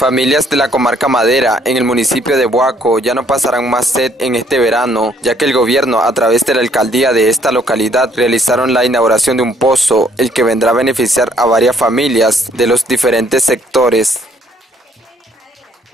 Familias de la comarca Madera en el municipio de Boaco ya no pasarán más sed en este verano, ya que el gobierno a través de la alcaldía de esta localidad realizaron la inauguración de un pozo, el que vendrá a beneficiar a varias familias de los diferentes sectores.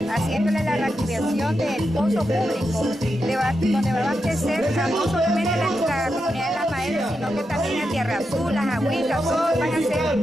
Haciéndole la reactivación del pozo público, donde va a abastecer no solamente la, comunidad de las Maderas, sino que también a Tierra Azul, las agüitas, todos van a hacer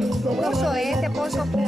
uso de este pozo público.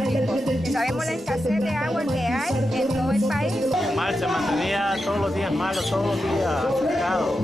Sabemos la escasez de agua que hay en todo el país. Mal se mantenía todos los días malo, todos los días secado.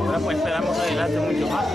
Ahora pues esperamos adelante mucho más.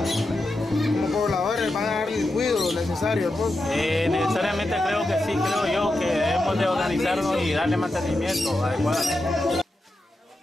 Como pobladores van a dar el cuidado necesario eh, necesariamente creo que sí, creo yo que debemos de organizarnos y darle mantenimiento adecuadamente.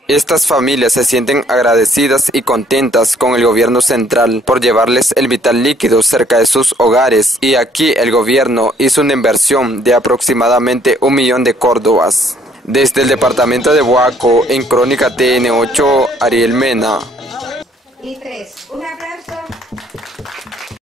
Estas familias se sienten agradecidas y contentas con el gobierno central por llevarles el vital líquido cerca de sus hogares y aquí el gobierno hizo una inversión de aproximadamente un millón de córdobas. Desde el departamento de Boaco, en Crónica TN8, Ariel Mena.